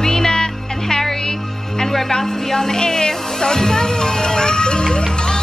Lena and Harry, and we're about to be on the air. So excited!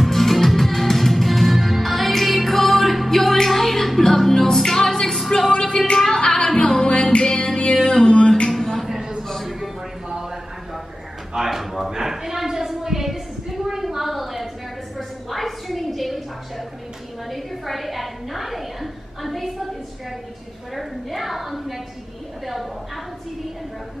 Friday at 9 a.m. on Facebook, Instagram, YouTube, Twitter, now on Connect TV, available on Apple TV and Roku.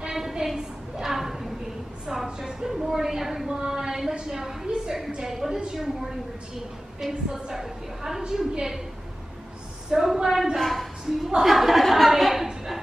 And thanks, Bee Songstress. Good morning, everyone. Let you know, how do you start your day? What is your morning routine? Thanks, let's start with you. How did you get so glammed up to be live at 9 a.m. today?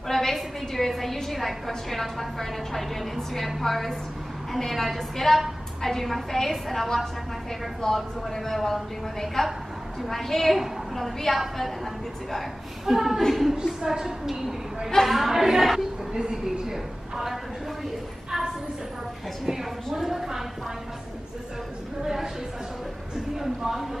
What I basically do is I usually like go straight onto my phone and try to do an Instagram post and then I just get up, I do my face and I watch like my favorite vlogs or whatever while I'm doing my makeup, do my hair, put on the V outfit and I'm good to go. You're such a queen bee right now. The busy bee too. Honor for Julie is absolutely super. To me, a one of a kind fine customers. So it was really actually special to be among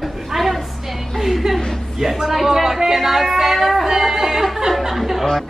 them. I don't stink. Yes. When I Oh, get I there. cannot say the same.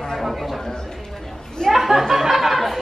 Yeah.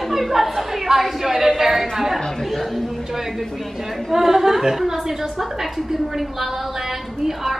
I'm glad somebody I enjoyed it very much. Enjoy a good weekend. From Los Angeles, welcome back to Good Morning La La Land. We are honoring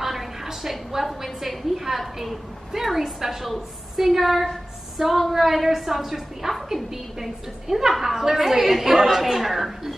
hashtag Wealth Wednesday. We have a very special singer, songwriter, songstress. The African Bee Binx is in the house. Clearly an entertainer. You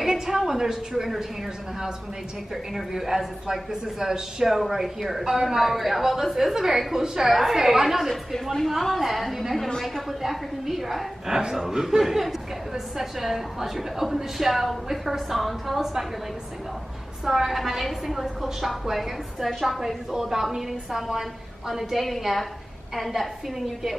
can tell when there's true entertainers in the house when they take their interview as it's like this is a show right here. It's Oh my right, word. yeah. Well, this is a very cool show, Right. so why not? It's Good Morning La La Land. You're not going to mm-hmm. wake up with the African bee, right? Absolutely. It was such a pleasure to open the show with her song. Tell us about your latest single. So my latest single is called Shockwaves. So Shockwaves is all about meeting someone on a dating app and that feeling you get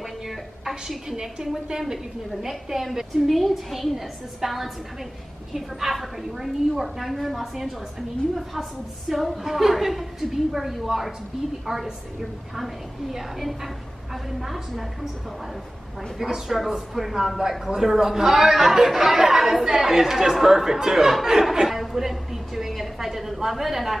when you're actually connecting with them but you've never met them. But To maintain this, this balance and coming, you came from Africa, you were in New York, now you're in Los Angeles. I mean, you have hustled so hard to be where you are, to be the artist that you're becoming. yeah. And I, I would imagine that comes with a lot of life The biggest struggle is putting on that glitter on Oh, the. that's what I was saying. It's just perfect too. I wouldn't be doing it if I didn't love it and I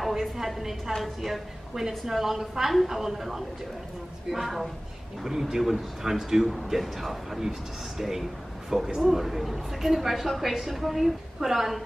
always had the mentality of when it's no longer fun, I will no longer do it. It's beautiful. What do you do when times do get tough? How do you just stay focused and motivated? It's like an emotional question for me. Put on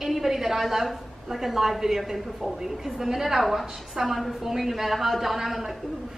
anybody that I love, like a live video of them performing. Because the minute I watch someone performing, no matter how down I am, I'm like, ooh,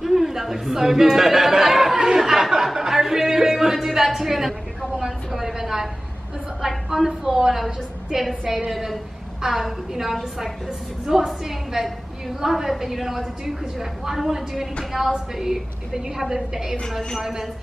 mm, that looks so good. I, I really, really want to do that too. And then like a couple months ago, and I was like on the floor and I was just devastated. And um, you know, I'm just like, this is exhausting, but you love it, but you don't know what to do because you're like, well, I don't want to do anything else. But you, but you have those days and those moments.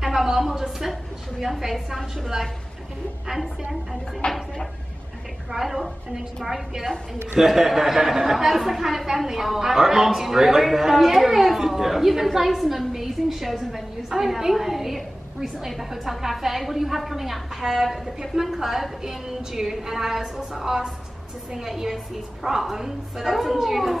And my mom will just sit, she'll be on FaceTime, she'll be like, okay, I understand, I understand what you're saying. Okay, cry off, and then tomorrow you get up and you That's the kind of family I'm Oh. I'm Our mom's you know? great like that. Yes. Yeah. You've been playing some amazing shows and venues Oh, in thank LA. Recently at the Hotel Cafe. What do you have coming up? I have the Peppermint Club in June, and I was also asked to sing at USC's prom, so that's in June as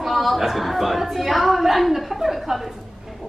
oh. well. That's gonna be fun. That's Yeah. fun. But I mean, the Peppermint Club is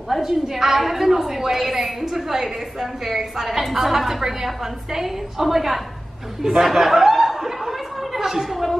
legendary. I have been waiting to play this, so I'm very excited. And I'll so have am to bring you up on stage. Oh my god.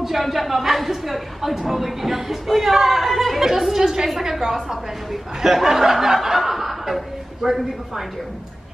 I always wanted to have like a little Joan Jett moment and just be like, I totally get you. Just be like, Yeah. just just dress like a grasshopper and you'll be fine. Where can people find you?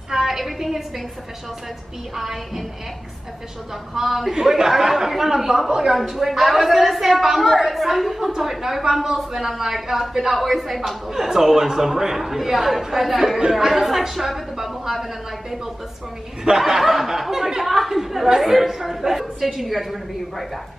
Uh, everything is Binx official, so it's B-I-N-X official.com. Wait, are you, you're not on Bumble? You're on Twitter? I was gonna say Bumble, but some people don't know Bumble, so then I'm like, uh, but I always say Bumble. It's all one some brand. Yeah, I know. I just like show up at the Bumble Hub and I'm like, they built this for me. oh my god. That's Right? so perfect. Stay tuned, you guys. We're going to be right back.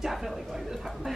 Definitely going to the Peppermint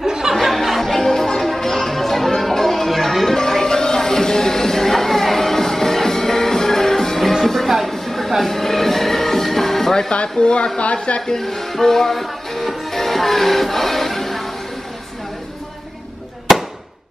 Super tight, super tight. All right, five, four, five seconds, four.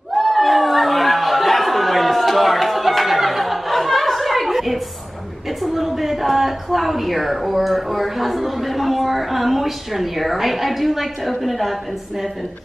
Wow, that's the way you start. it's it's a little bit uh, cloudier or, or has a little bit more uh, moisture in the air. I, I do like to open it up and sniff and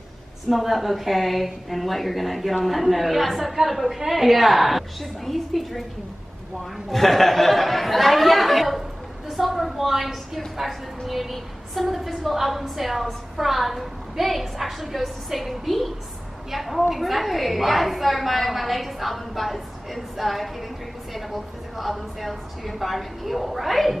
smell that bouquet and what you're gonna get on that nose. Yes, I've got a bouquet. Yeah. Should bees be drinking wine? Uh, yeah. So the Sullberg wine just gives back to the community. Some of the physical album sales from Binx actually goes to saving bees. Yep, Oh, exactly. really? Yeah, so my, my latest album, Buzz, is uh, giving 3% of all physical album sales to Environment New York. Right?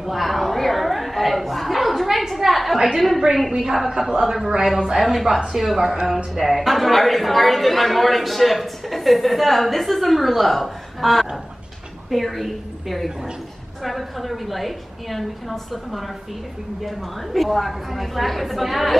Wow. Alright. Wow. No, direct to that. I didn't bring. We have a couple other varietals. I only brought two of our own today. I already, I already did my morning shift. so this is a Merlot. Uh, berry, berry blend. describe a color we like, and we can all slip them on our feet if we can get them on. Black is my Black with the Yeah.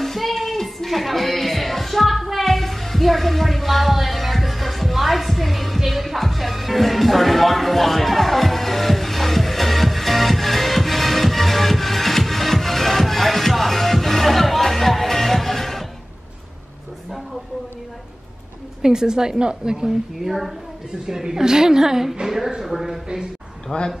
Thinks it's like not looking. Here, this is gonna be I don't know. Here, so we're gonna face. Go ahead.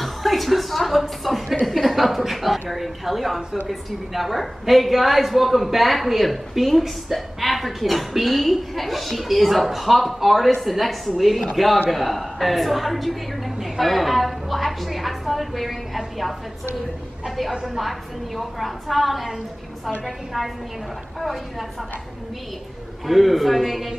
I just showed something. Harry and Kelly on Focus TV Network. Hey guys, welcome back. We have Binx, the African bee. She is a pop artist, the next Lady Gaga. So how did you get your nickname? So, um, well, actually, I started wearing at the outfit sort of at the open mics in New York around town, and people started recognizing me, and they were like, "Oh, are you that South African bee?" And Ooh. so they gave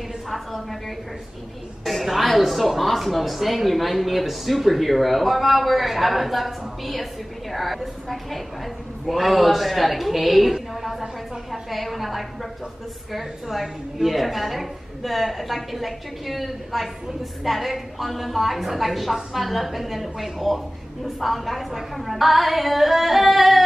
me the title of my very first EP. Style is so awesome. I was saying you reminded me of a superhero. Or my word, I would love to be a superhero. This is my cape, as you can see. Whoa, she's got a cape. You know, when I was at Hotel Cafe, when I like ripped off the skirt to like go Yeah. dramatic, the like electrocuted like with the static on the mic, so it like shocked my lip and then it went off. And the sound guys like come running. Fire,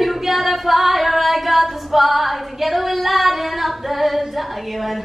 you got a fire, I got the spark. Together we're lighting up the dark. You and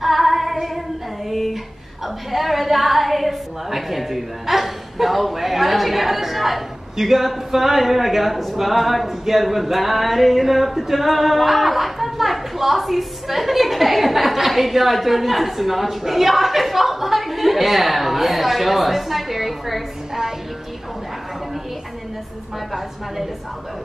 I make a paradise. I can't do that. No way. Why don't you give it a shot? You got the fire, I got the spark. Together we're lighting up the Wow, I like that like classy spin you gave it. I know, I turned into Sinatra. Yeah, I felt like. Yeah, yeah, so show this us. is my very first uh, EP called African Bee, and then this is my Buzz, my latest album.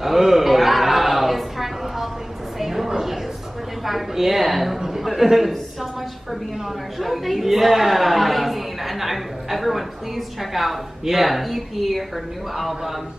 Oh, and that wow. album is currently helping to save the bees with environment. Yeah. so much for being on our oh, show. thank You you. Yeah. are amazing. And I'm everyone please check out Yeah. her EP, her new album,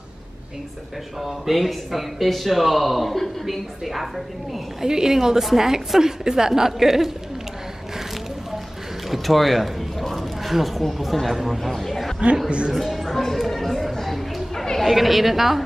Binx Official. Binx Amazing. official. Binx the African Bee. Are you eating all the snacks? is that not good? Victoria, it's the most horrible thing I've ever had. Are you gonna eat it now?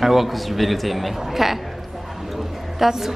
I will because you're videotaping me. Okay. That's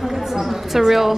it's a real.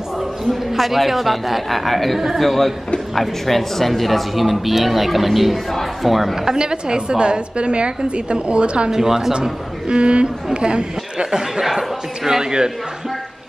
How do you feel about that? I, I feel like I've transcended as a human being, like I'm a new form. I've never tasted Evolved. those, but Americans eat them all the time. Do you want some? Mm, okay. it's really good.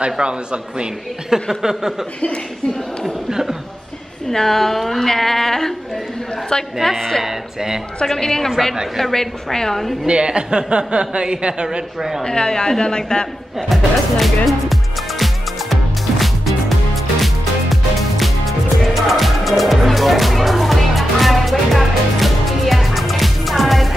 I promise I'm clean. No, nah. It's like plastic. it's, eh. It's like I'm eating a red a red crayon. Yeah, yeah, red crayon. Yeah, yeah, I don't like that. That's no good.